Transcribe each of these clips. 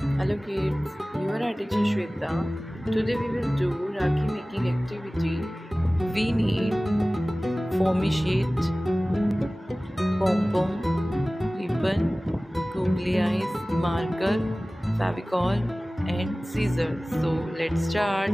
Hello kids, you are at teacher Shweta. Today we will do Rakhi making activity. We need foamy sheet, pom pom, ribbon, googly eyes, marker, Fevicol and scissors. So let's start.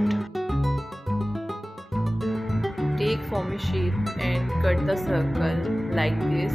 Take foamy sheet and cut the circle like this.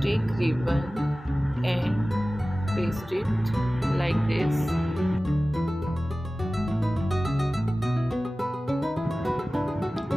Take ribbon and paste it like this.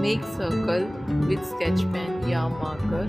Make circle with sketch pen या marker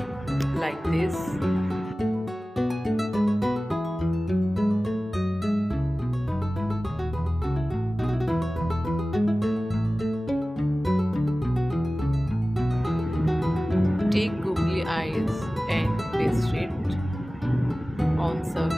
like this. Take googly eyes and paste it on circle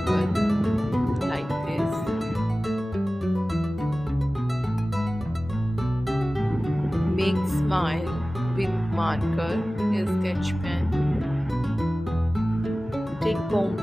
Make smile with marker sketch pen. Take pom,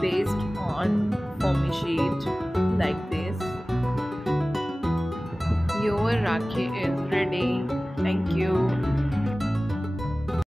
paste on foamy sheet like this. Your Rakhi is ready. Thank you.